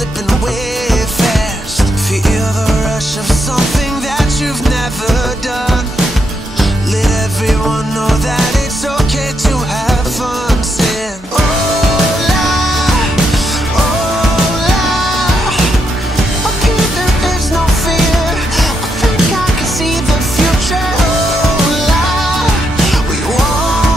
slipping